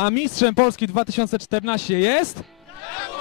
A mistrzem Polski 2014 jest...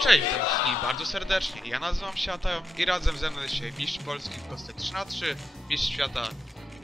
Cześć, witam wszystkich bardzo serdecznie. Ja nazywam się Ateo i razem ze mną jest dzisiaj mistrz Polski w kostce 3 na 3 mistrz świata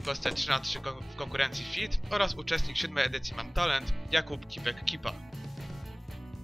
w kostce 3 na 3 ko- w konkurencji FIT oraz uczestnik siódmej edycji Mam Talent, Jakub Kipek Kipa.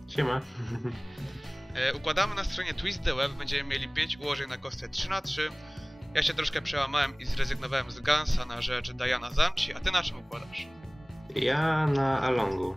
Siema. E, układamy na stronie Twist the Web, będziemy mieli 5 ułożeń na kostce 3 na 3 Ja się troszkę przełamałem i zrezygnowałem z Gansa na rzecz Diana Zanci, a ty na czym układasz? Ja na Alongu.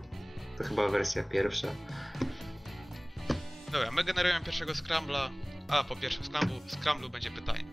To chyba wersja pierwsza. Dobra, my generujemy pierwszego scrambla, a po pierwszym scramblu, scramblu będzie pytanie.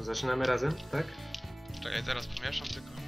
Zaczynamy razem, tak? Czekaj, zaraz pomieszam tylko.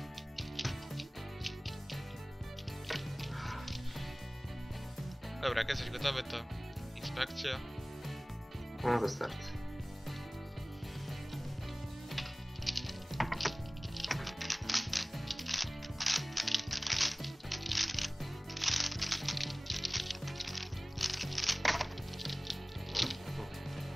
Dobra, jak jesteś gotowy, to inspekcja. No to start.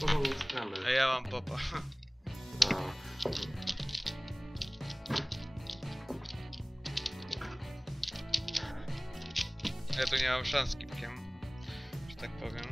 Pomogł scramble. A ja mam popa. Ja tu nie mam szans z kipkiem, że tak powiem.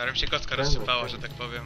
Ale mi się Dobra, rozsypała, że tak powiem.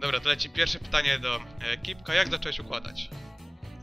Dobra, to leci pierwsze pytanie do e, Kipka. Jak zacząłeś układać?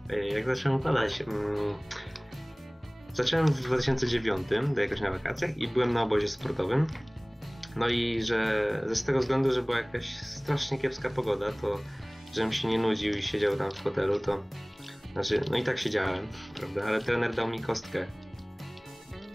Ej, Jak zacząłem układać? Mm, Zacząłem w 2009, do jakoś na wakacjach i byłem na obozie sportowym. No i że z tego względu, że była jakaś strasznie kiepska pogoda, to żebym się nie nudził i siedział tam w hotelu, to znaczy, no i tak siedziałem, prawda, ale trener dał mi kostkę.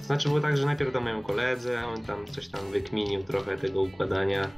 Znaczy było tak, że najpierw dał mojemu koledze, on tam coś tam wykminił trochę tego układania,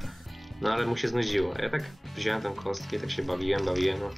no ale mu się znudziło. Ja tak wziąłem tą kostkę tak się bawiłem, bawiłem, no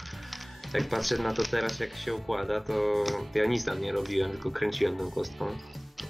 jak patrzę na to teraz, jak się układa, to ja nic tam nie robiłem, tylko kręciłem tą kostką.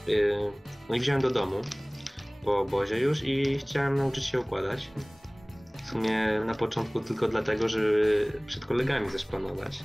Yy, No i wziąłem do domu po obozie już i chciałem nauczyć się układać. W sumie na początku tylko dlatego, żeby przed kolegami zeszpanować.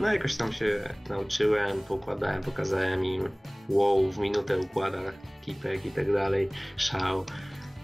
No jakoś tam się nauczyłem, poukładałem, pokazałem im wow, w minutę układa, kipek i tak dalej, szał.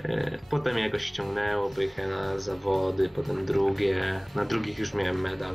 Yy, Potem jakoś ściągnęło, pojechałem na zawody, potem drugie, na drugich już miałem medal.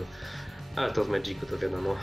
Ale to w Magicu to wiadomo.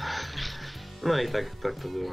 No i tak, tak to było.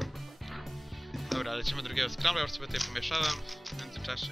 Dobra, lecimy drugiego scrambla, już sobie tutaj pomieszałem w międzyczasie.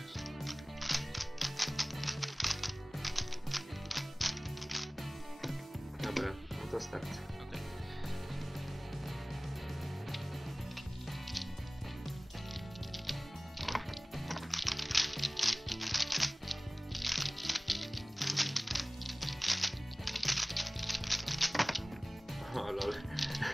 Dobra, no to start.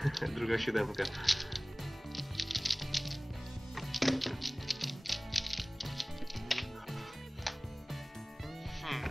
Druga siódemka. Hmm.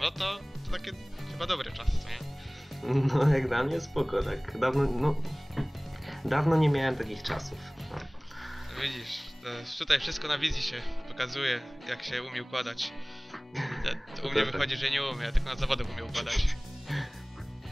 No to, to takie chyba dobre czasy, co nie? No jak dla mnie spoko, tak. Dawno, no... Dawno nie miałem takich czasów. No. Widzisz, tutaj wszystko na wizji się pokazuje, jak się umie układać. U mnie wychodzi, że nie umie, ja tylko na zawodach umie układać.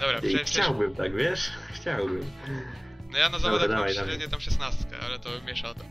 Dobra, I prze, chciałbym tak, wiesz? Chciałbym. No ja na zawodach mam dawaj, średnio tam 16, ale to miesza to.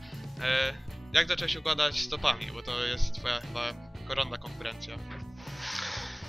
E, jak zacząłeś układać stopami, bo to jest twoja chyba koronna konkurencja.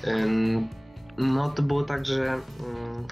Ym, No to było tak, że ym,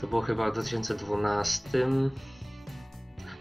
to było chyba w 2012.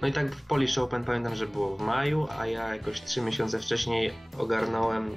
No i tak w Polish Open pamiętam, że było w maju, a ja jakoś 3 miesiące wcześniej ogarnąłem y,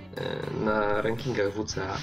na rankingach WCA,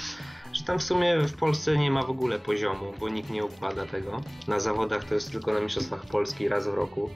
tam w sumie w Polsce nie ma w ogóle poziomu, bo nikt nie układa tego. Na zawodach to jest tylko na Mistrzostwach Polski raz w roku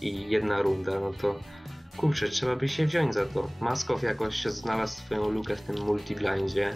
i jedna runda, no to kurczę, trzeba by się wziąć za to. Maskow jakoś znalazł swoją lukę w tym multiblindzie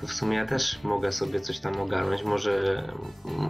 to w sumie ja też mogę sobie coś tam ogarnąć. Może,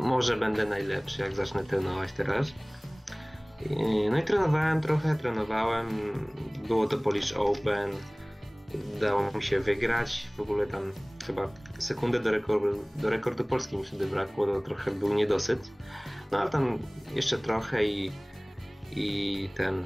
może będę najlepszy, jak zacznę trenować teraz. No i trenowałem trochę, trenowałem. Było to Polish Open. Udało mi się wygrać. W ogóle tam chyba sekundę do rekordu, do rekordu Polski mi wtedy brakło, to trochę był niedosyt. No ale tam jeszcze trochę i, i ten.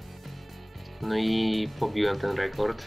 No i pobiłem ten rekord.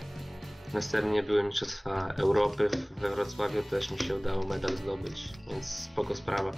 Następnie były Mistrzostwa Europy we Wrocławiu, też mi się udało medal zdobyć, więc spoko sprawa.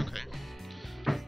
Okej.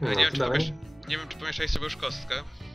No, nie, wiem, pomiesz... nie wiem, czy pomieszałeś sobie już kostkę.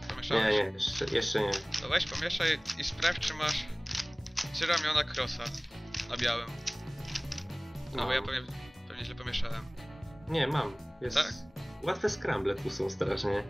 Pomieszałeś? Nie, nie, jeszcze, jeszcze nie. To weź pomieszaj i sprawdź, czy masz... Czy ramiona crossa na białym. No bo ja pewnie, pewnie źle pomieszałem. Nie, mam. Jest... Tak? Łatwe scramble tu są strasznie.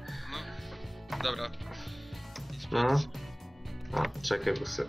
No, dobra. Idź No. O, czekaj, bo se...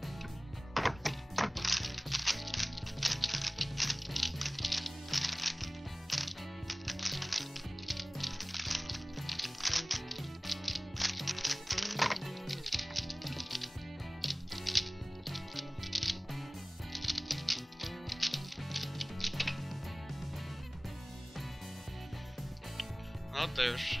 No to już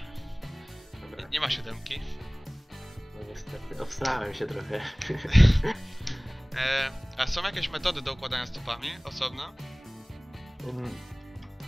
Dobra. nie ma siódemki. No niestety, obstrałem się trochę. E, a są jakieś metody do układania stopami osobno?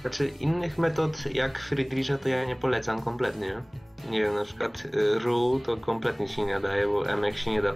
Znaczy innych metod jak Friedricha to ja nie polecam kompletnie. Nie wiem, na przykład y, RU to kompletnie się nie daje, bo emek się nie da,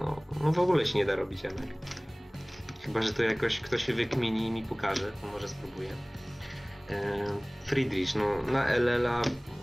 no, no w ogóle się nie da robić emek. Chyba, że to jakoś ktoś się wykmini i mi pokaże, to może spróbuję. E, Friedrich, no na LL-a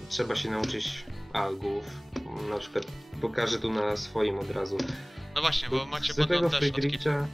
trzeba się nauczyć algów, na przykład pokażę tu na swoim od razu. No właśnie, bo Do macie zwykłego potem Friedricha,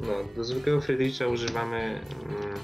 no, do zwykłego Friedricha używamy, mm,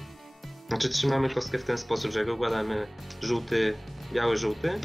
znaczy trzymamy kostkę w ten sposób, że jak układamy żółty, biały, żółty,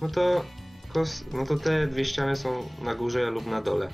no to, kos, no to te dwie ściany są na górze lub na dole.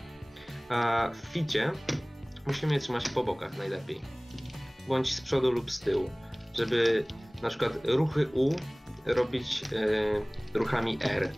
A w ficie musimy je trzymać po bokach najlepiej, bądź z przodu lub z tyłu, żeby na przykład ruchy U robić e, ruchami R,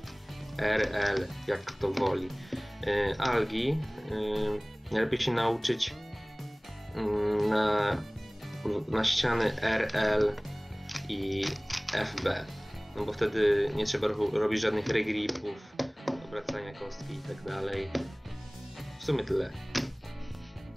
R, L, jak kto woli e, algi e, najlepiej się nauczyć mm, na, na ściany RL i FB. No bo wtedy nie trzeba ro- robić żadnych regripów, obracania kostki i tak dalej. W sumie tyle.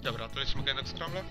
Dobra, to lecimy jednak Scramble?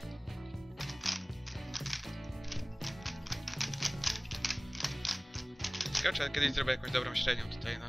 Ciekawe, czy kiedyś zrobię jakąś dobrą średnią tutaj, no.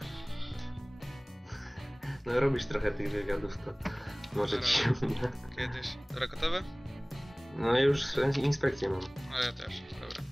No robisz trochę tych wywiadów, to może ci się uda. Kiedyś. Dobra, gotowe? No już inspekcję mam. No ja też, dobra.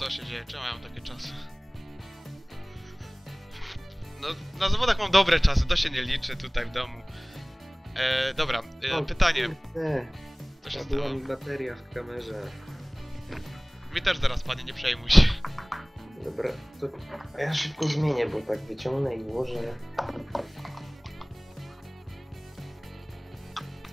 To się dzieje? Czemu mają takie czasy? No, na zawodach mam dobre czasy, to się nie liczy tutaj w domu. E, dobra, e, pytanie. kurde, Co się Padła stało? mi bateria w kamerze. Mi też zaraz padnie, nie przejmuj się. Dobra, to a ja szybko zmienię, bo tak wyciągnę i włożę.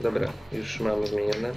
Dobra, już mamy zmienione.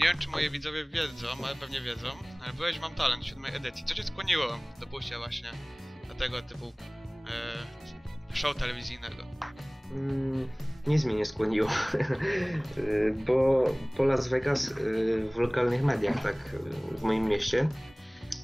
Nie wiem, czy moje widzowie wiedzą, ale pewnie wiedzą, ale byłeś Mam Talent w siódmej edycji. Co cię skłoniło do pójścia właśnie do tego typu e, show telewizyjnego? Mm, nic mnie nie skłoniło, Y, bo po Las Vegas y, w lokalnych mediach, tak y, w moim mieście,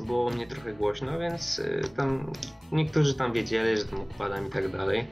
było mnie trochę głośno, więc tam niektórzy tam wiedzieli, że tam układam i tak dalej.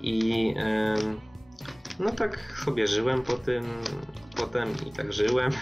I ym, no tak sobie żyłem po tym, potem i tak żyłem.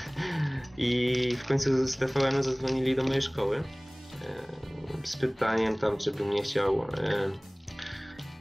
I w końcu z TVN zadzwonili do mojej szkoły y, z pytaniem tam, czy bym nie chciał, y,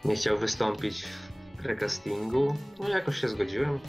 nie chciał wystąpić w precastingu. No jakoś się zgodziłem.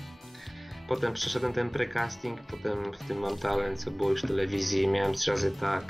Potem przeszedłem ten precasting, potem w tym mam talent, co było już w telewizji, miałem trzy razy tak.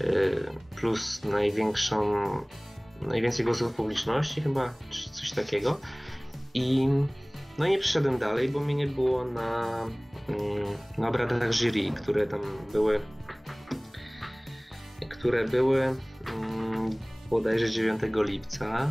Y, Plus największą, najwięcej głosów publiczności chyba, czy coś takiego. I no nie przyszedłem dalej, bo mnie nie było na, mm, na obradach jury, które tam były, które były mm, bodajże 9 lipca,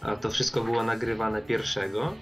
a to wszystko było nagrywane pierwszego.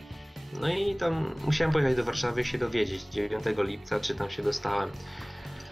No i tam musiałem pojechać do Warszawy i się dowiedzieć 9 lipca, czy tam się dostałem.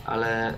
Ale e,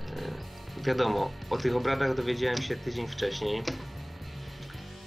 wiadomo, o tych obradach dowiedziałem się tydzień wcześniej.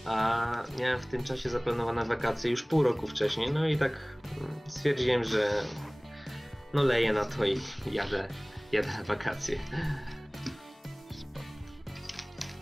A miałem w tym czasie zaplanowane wakacje już pół roku wcześniej. No i tak mm, stwierdziłem, że no leję na to i jadę, jadę na wakacje.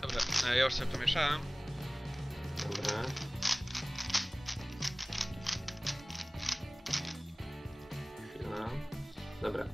Dobra, e, ja już sobie pomieszałem. Dobra. Chwila. Dobra.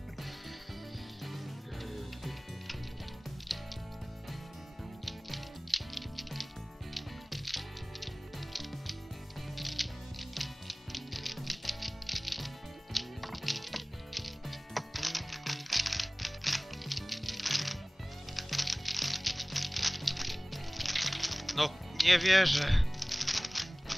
Nie wierzę.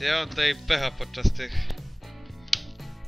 Ja tutaj pecha podczas tych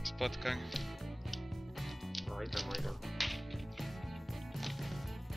spotkań. Oj tam, oj tam.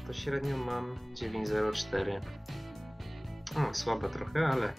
To średnio mam 9,04. O, słabo trochę, ale...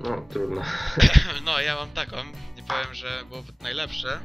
No, trudno. No, ja mam taką. Nie powiem, że było najlepsze.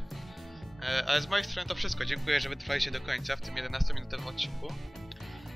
E, Ale z mojej strony to wszystko. Dziękuję, że wytrwaliście do końca w tym 11-minutowym odcinku.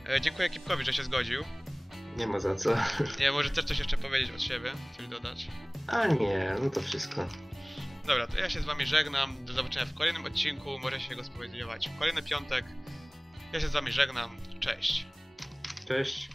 E, Dziękuję ekipkowi, że się zgodził. Nie ma za co. Nie, może chcesz coś jeszcze powiedzieć od siebie, coś dodać? A nie, no to wszystko. Dobra, to ja się z wami żegnam. Do zobaczenia w kolejnym odcinku. Może się go spodziewać w kolejny piątek. Ja się z wami żegnam. Cześć. Cześć.